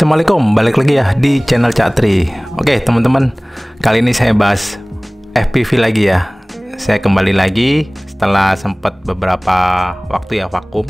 Assalamualaikum. Balik lagi ya di channel Cak Tri. Oke, teman-teman. Kali ini saya bahas FPV lagi ya. Saya kembali lagi setelah sempat beberapa waktu ya vakum.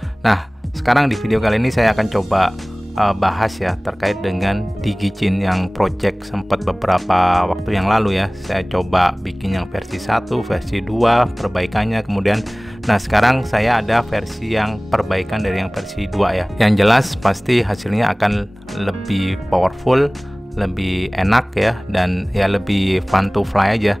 Nah, sekarang di video kali ini saya akan coba uh, bahas ya terkait dengan DigiChin yang project sempat beberapa waktu yang lalu ya. Saya coba bikin yang versi 1, versi 2, perbaikannya kemudian Nah sekarang saya ada versi yang perbaikan dari yang versi 2 ya. Yang jelas pasti hasilnya akan lebih powerful Lebih enak ya Dan ya lebih fun to fly aja.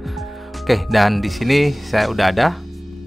Oke dan di sini saya udah ada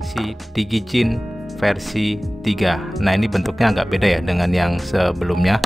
si DigiChin versi 3 Nah ini bentuknya agak beda ya dengan yang sebelumnya.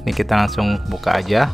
Ini kita langsung buka aja.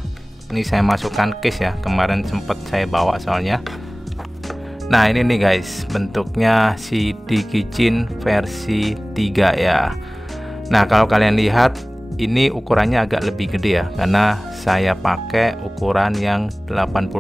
Ini saya masukkan case ya. Kemarin sempat saya bawa soalnya Nah ini nih guys. Bentuknya si Digichin versi 3 ya. Nah kalau kalian lihat ini ukurannya agak lebih gede ya karena saya pakai ukuran yang 85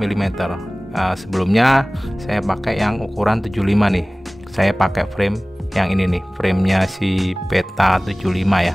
mm uh, sebelumnya saya pakai yang ukuran 75 nih. Saya pakai frame yang ini nih framenya si Beta 75 ya.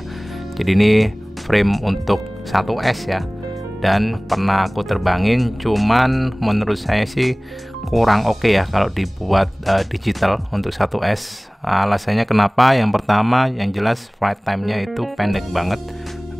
Jadi ini frame untuk 1S ya dan pernah aku terbangin cuman menurut saya sih kurang oke okay ya kalau dibuat uh, digital untuk 1S alasannya kenapa? Yang pertama yang jelas flight time-nya itu pendek banget.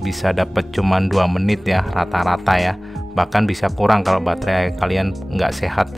Bisa dapat cuman 2 menit ya rata-rata ya. Bahkan bisa kurang kalau baterai kalian nggak sehat.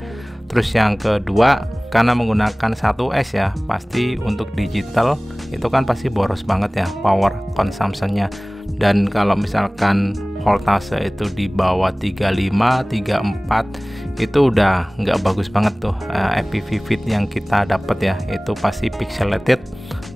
Terus yang kedua karena menggunakan 1S ya pasti untuk digital itu kan pasti boros banget ya power consumptionnya. Dan kalau misalkan voltase itu di bawah 35 34 itu udah nggak bagus banget tuh uh, eh, FPV feed yang kita dapat ya itu pasti pixelated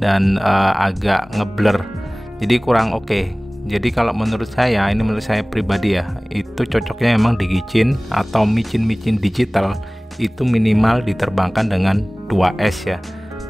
dan uh, agak ngeblur jadi kurang oke okay. jadi kalau menurut saya ini menurut saya pribadi ya itu cocoknya memang digicin atau micin-micin digital itu minimal diterbangkan dengan 2S ya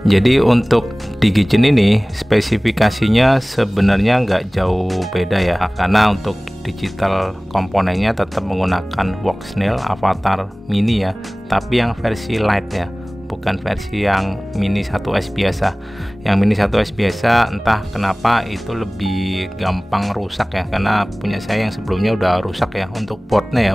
jadi untuk Digicin ini spesifikasinya sebenarnya nggak jauh beda ya karena untuk digital komponennya tetap menggunakan Voxnail Avatar Mini ya tapi yang versi light ya bukan versi yang mini 1S biasa. Yang mini 1S biasa entah kenapa itu lebih gampang rusak ya karena punya saya yang sebelumnya udah rusak ya untuk boardnya ya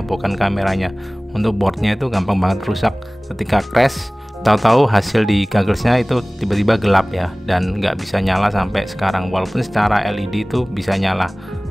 bukan kameranya. Untuk boardnya itu gampang banget rusak. Ketika crash tahu-tahu hasil di gogglesnya itu tiba-tiba gelap ya dan nggak bisa nyala sampai sekarang. Walaupun secara LED itu bisa nyala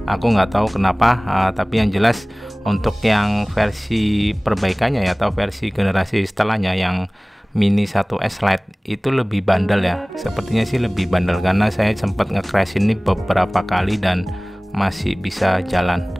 aku nggak tahu kenapa uh, tapi yang jelas untuk yang versi perbaikannya ya atau versi generasi setelahnya yang mini 1S Lite itu lebih bandel ya. Sepertinya sih lebih bandel karena saya sempat nge-crash ini beberapa kali dan masih bisa jalan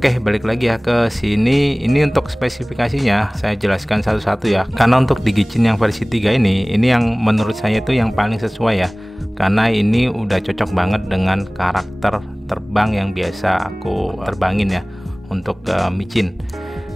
Oke balik lagi ya ke sini. Ini untuk spesifikasinya saya jelaskan satu-satu ya. Karena untuk digicin yang versi 3 ini ini yang menurut saya itu yang paling sesuai ya. Karena ini udah cocok banget dengan karakter terbang yang biasa aku terbangin ya untuk uh, micin.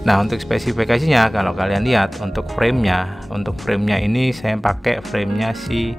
Nah untuk spesifikasinya kalau kalian lihat untuk framenya untuk framenya ini saya pakai framenya si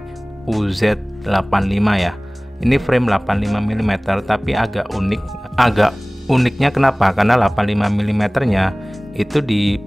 UZ85 ya. Ini frame 85 mm tapi agak unik agak uniknya kenapa? Karena 85 mm nya itu di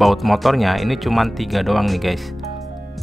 baut motornya ini cuma tiga doang nih guys.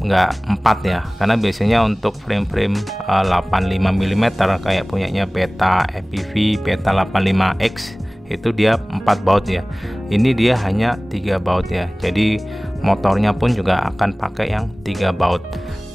Nggak empat ya. Karena biasanya untuk frame-frame uh, 85 mm kayak punyanya Beta FPV Beta 85X itu dia empat baut ya. Ini dia hanya tiga baut ya. Jadi motornya pun juga akan pakai yang tiga baut.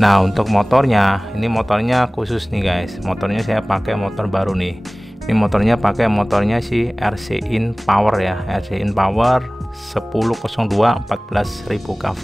Nah untuk motornya ini motornya khusus nih guys. Motornya saya pakai motor baru nih ini motornya pakai motornya si RC In Power ya. RC In Power 1002 14000 kV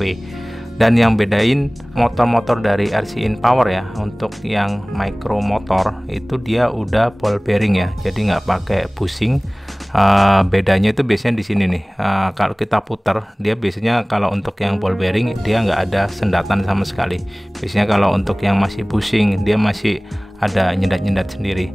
dan yang bedain motor-motor dari RC In Power ya untuk yang micro motor itu dia udah ball bearing ya. Jadi nggak pakai bushing uh, bedanya itu biasanya di sini nih. Uh, kalau kita putar dia biasanya kalau untuk yang ball bearing dia nggak ada sendatan sama sekali. Biasanya kalau untuk yang masih bushing dia masih ada nyedat-nyedat sendiri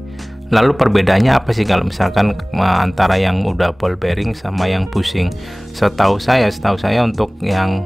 Lalu perbedaannya apa sih kalau misalkan antara yang udah ball bearing sama yang bushing? Setahu saya, setahu saya untuk yang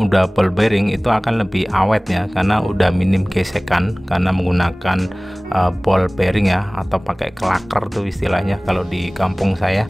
udah ball bearing itu akan lebih awet ya karena udah minim gesekan karena menggunakan uh, ball bearing ya atau pakai klaker tuh istilahnya kalau di kampung saya.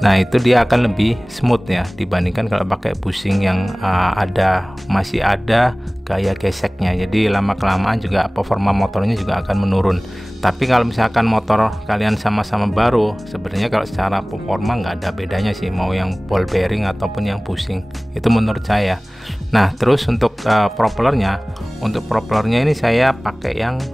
Nah itu dia akan lebih smooth ya dibandingkan kalau pakai bushing yang uh, ada masih ada gaya geseknya. Jadi lama kelamaan juga performa motornya juga akan menurun. Tapi kalau misalkan motor kalian sama-sama baru, sebenarnya kalau secara performa nggak ada bedanya sih mau yang ball bearing ataupun yang bushing. Itu menurut saya. Nah terus untuk uh, propellernya, untuk propellernya ini saya pakai yang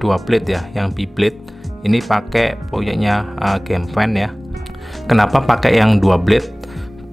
dua blade ya, yang B blade. Ini pakai punyanya uh, game fan ya Kenapa pakai yang dua blade?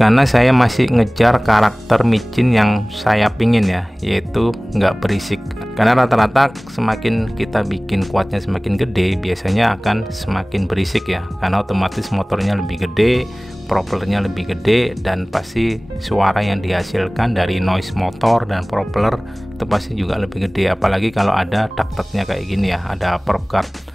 Karena saya masih ngejar karakter micin yang saya pingin ya, yaitu nggak berisik. Karena rata-rata semakin kita bikin kuatnya semakin gede, biasanya akan semakin berisik ya. Karena otomatis motornya lebih gede, propellernya lebih gede, dan pasti suara yang dihasilkan dari noise motor dan propeller itu pasti juga lebih gede. Apalagi kalau ada ductednya kayak gini ya, ada probe guard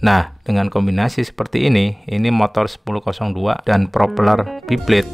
Nah, dengan kombinasi seperti ini, ini motor 1002 dan propeller biblet,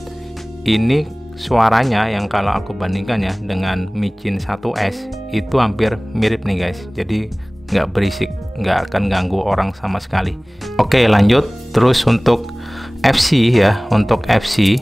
ini suaranya yang kalau aku bandingkan ya dengan Micin 1S itu hampir mirip nih guys. Jadi nggak berisik, nggak akan ganggu orang sama sekali. Oke, lanjut. Terus untuk FC ya, untuk FC,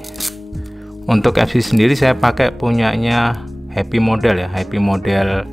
untuk FC sendiri saya pakai punyanya Happy Model ya, Happy Model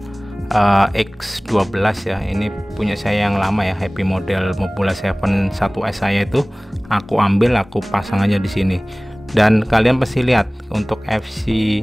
uh, X12 ya. Ini punya saya yang lama ya happy model Mobula 7 1S saya itu. Aku ambil aku pasang aja di sini. Dan kalian pasti lihat untuk FC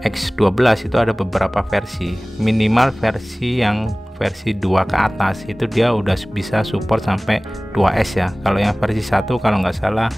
X12 itu ada beberapa versi. Minimal versi yang versi 2 ke atas itu dia udah bisa support sampai 2S ya. Kalau yang versi 1 kalau nggak salah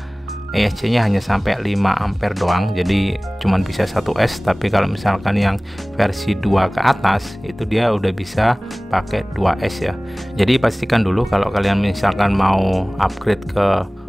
ESC nya hanya sampai 5 ampere doang jadi cuman bisa 1S tapi kalau misalkan yang versi 2 ke atas itu dia udah bisa pakai 2S ya. Jadi pastikan dulu kalau kalian misalkan mau upgrade ke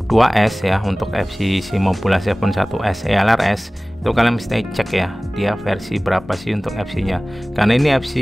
2S ya untuk FC Simobula 7 1S ELRS itu kalian mesti cek ya dia versi berapa sih untuk FC nya karena ini FC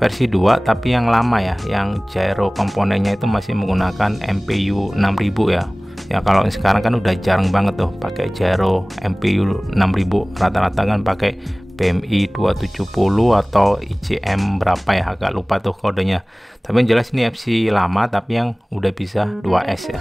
versi 2 tapi yang lama ya yang gyro komponennya itu masih menggunakan MPU 6000 ya ya kalau sekarang kan udah jarang banget tuh pakai gyro MPU 6000 rata-rata kan pakai PMI 270 atau ICM berapa ya agak lupa tuh kodenya. Tapi yang jelas ini FC lama tapi yang udah bisa 2S ya.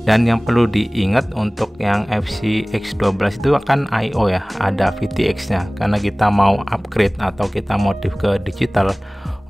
Dan yang perlu diingat untuk yang FC X12 itu akan IO ya ada VTX nya karena kita mau upgrade atau kita modif ke digital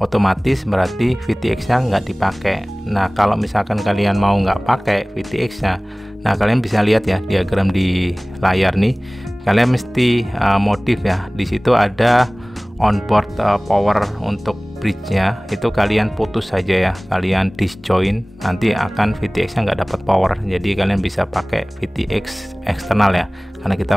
otomatis berarti VTX nya nggak dipakai. Nah kalau misalkan kalian mau nggak pakai VTX nya nah kalian bisa lihat ya diagram di layar nih. Kalian mesti uh, modif ya. Di situ ada onboard uh, power untuk bridge nya itu kalian putus saja ya. Kalian disjoin nanti akan VTX nya nggak dapat power. Jadi kalian bisa pakai VTX eksternal ya. Karena kita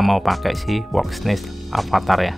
mau pakai si Workspace avatar ya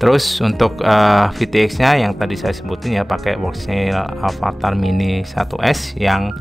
Terus untuk uh, eh, VTX-nya yang tadi saya sebutin ya pakai Voxel Avatar Mini 1S yang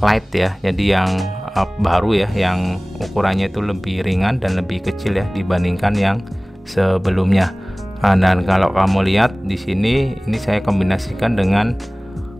light ya. Jadi yang uh, baru ya yang ukurannya itu lebih ringan dan lebih kecil ya dibandingkan yang sebelumnya. Nah, dan kalau kamu lihat di sini ini saya kombinasikan dengan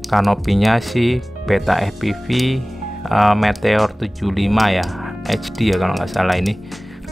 kanopinya si Beta FPV uh, Meteor 75 ya HD ya kalau nggak salah ini.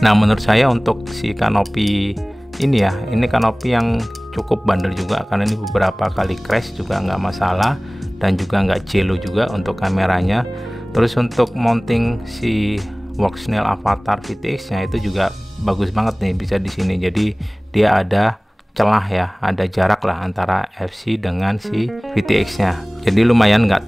Nah, menurut saya untuk si kanopi ini ya ini kanopi yang cukup bandel juga karena ini beberapa kali crash juga nggak masalah dan juga nggak jelo juga untuk kameranya. Terus untuk mounting si Voxnail Avatar VTX nya itu juga bagus banget nih bisa di sini. Jadi dia ada celah ya ada jarak lah antara FC dengan si VTX nya jadi lumayan nggak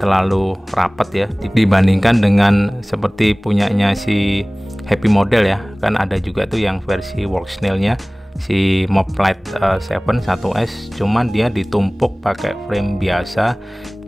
terlalu rapat ya dibandingkan dengan seperti punyanya si Happy Model ya. Kan ada juga tuh yang versi Worksnail nya si Moblite uh, 7 1S cuman dia ditumpuk pakai frame biasa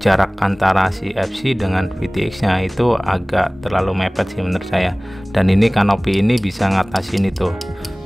jarak antara si FC dengan VTX nya itu agak terlalu mepet sih menurut saya. Dan ini kanopi ini bisa ngatasin itu.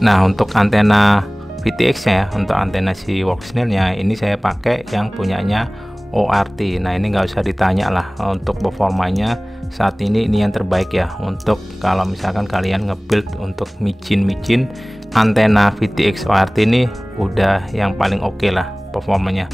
Nah untuk antena VTX nya ya, untuk antena si Worksnail nya ini saya pakai yang punyanya ORT nah ini nggak usah ditanya lah untuk performanya saat ini ini yang terbaik ya. Untuk kalau misalkan kalian ngebuild untuk micin-micin antena VTX ORT ini udah yang paling oke okay lah performanya.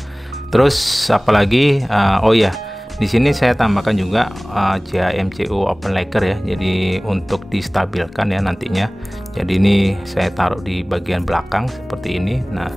Terus apalagi uh, oh ya di sini saya tambahkan juga uh, JMCU open layer ya. Jadi untuk distabilkan ya nantinya. Jadi ini saya taruh di bagian belakang seperti ini. Nah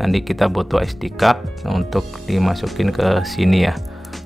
nanti kita butuh SD card untuk dimasukin ke sini ya.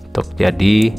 Untuk jadi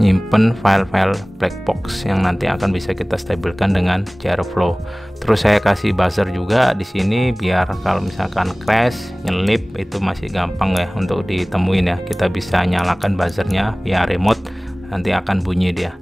nyimpen file-file black box yang nanti akan bisa kita stabilkan dengan Flow. Terus saya kasih buzzer juga di sini biar kalau misalkan crash, nyelip itu masih gampang ya untuk ditemuin ya. Kita bisa nyalakan buzzernya via remote, nanti akan bunyi dia.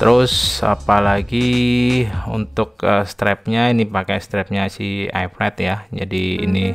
Terus apalagi untuk uh, strapnya ini pakai strapnya si iFlat ya. Jadi ini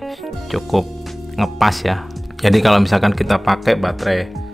cukup ngepas ya. Jadi kalau misalkan kita pakai baterai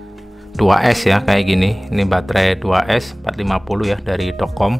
2S ya kayak gini. Ini baterai 2S 450 ya dari Tokom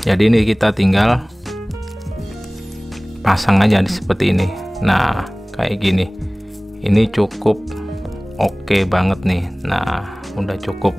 jadi ini kita tinggal pasang aja seperti ini. Nah kayak gini. Ini cukup oke okay banget nih. Nah udah cukup.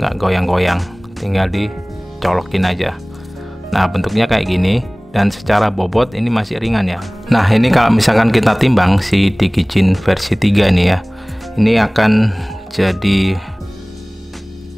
Nggak goyang-goyang. Tinggal dicolokin aja. Nah bentuknya kayak gini. Dan secara bobot ini masih ringan ya. Nah ini kalau misalkan kita timbang si Digijin versi 3 ini ya ini akan jadi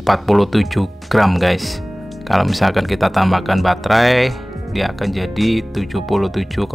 47 gram guys. Kalau misalkan kita tambahkan baterai dia akan jadi 77,5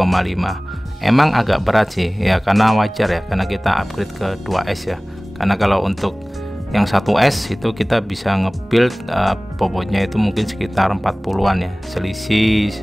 emang agak berat sih ya karena wajar ya karena kita upgrade ke 2S ya. Karena kalau untuk yang 1S itu kita bisa nge-build uh, bobotnya itu mungkin sekitar 40-an ya. Selisih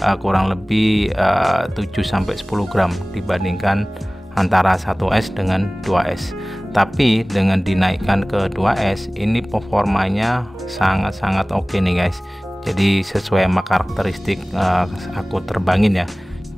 uh, kurang lebih uh, 7 sampai 10 gram dibandingkan antara 1S dengan 2S tapi dengan dinaikkan ke 2S ini performanya sangat-sangat oke nih guys. Jadi sesuai sama karakteristik uh, aku terbangin ya.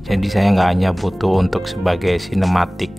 Jadi saya nggak hanya butuh untuk sebagai sinematik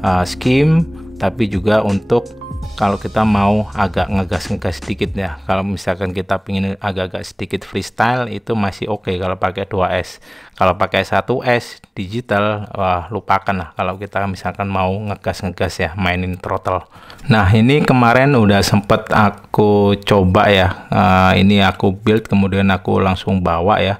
uh, scheme tapi juga untuk kalau kita mau agak ngegas-ngegas sedikit ya. Kalau misalkan kita ingin agak-agak sedikit freestyle itu masih oke okay kalau pakai 2S kalau pakai 1S digital wah lupakan lah kalau kita misalkan mau ngegas-ngegas ya mainin throttle. Nah ini kemarin udah sempet aku coba ya. Uh, ini aku build kemudian aku langsung bawa ya.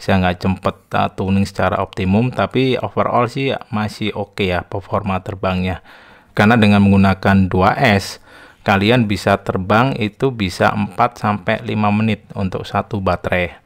Saya nggak cepet uh, tuning secara optimum tapi overall sih masih oke okay ya performa terbangnya. Karena dengan menggunakan 2S kalian bisa terbang itu bisa 4 sampai 5 menit untuk satu baterai.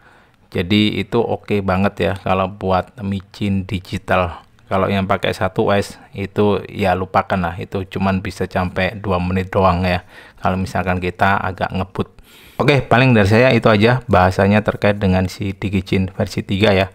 Jadi itu oke okay banget ya kalau buat micin digital. Kalau yang pakai 1S itu ya lupakan lah itu cuman bisa sampai 2 menit doang ya. Kalau misalkan kita agak ngebut. Oke, okay, paling dari saya itu aja bahasanya terkait dengan si Digicin versi 3 ya.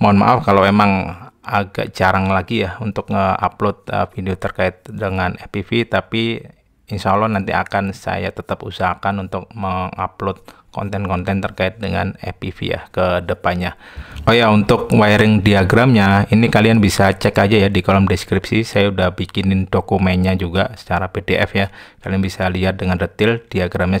Mohon maaf kalau emang agak jarang lagi ya untuk nge-upload uh, video terkait dengan FPV tapi insya Allah nanti akan saya tetap usahakan untuk mengupload konten-konten terkait dengan FPV ya ke depannya. Oh ya untuk wiring diagramnya ini kalian bisa cek aja ya di kolom deskripsi. Saya udah bikinin dokumennya juga secara PDF ya. Kalian bisa lihat dengan detail diagramnya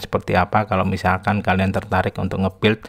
seperti apa. Kalau misalkan kalian tertarik untuk nge-build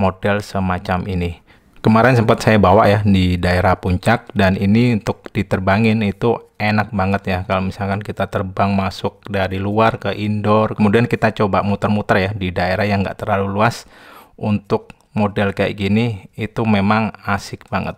model semacam ini. Kemarin sempat saya bawa ya di daerah puncak dan ini untuk diterbangin itu enak banget ya kalau misalkan kita terbang masuk dari luar ke indoor kemudian kita coba muter-muter ya di daerah yang enggak terlalu luas untuk model kayak gini itu memang asik banget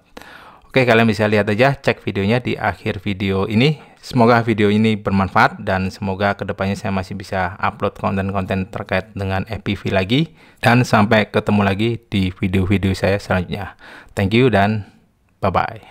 Oke kalian bisa lihat aja cek videonya di akhir video ini Semoga video ini bermanfaat dan semoga ke depannya saya masih bisa upload konten-konten terkait dengan FPV lagi. Dan sampai ketemu lagi di video-video saya selanjutnya. Thank you dan bye-bye.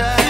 time.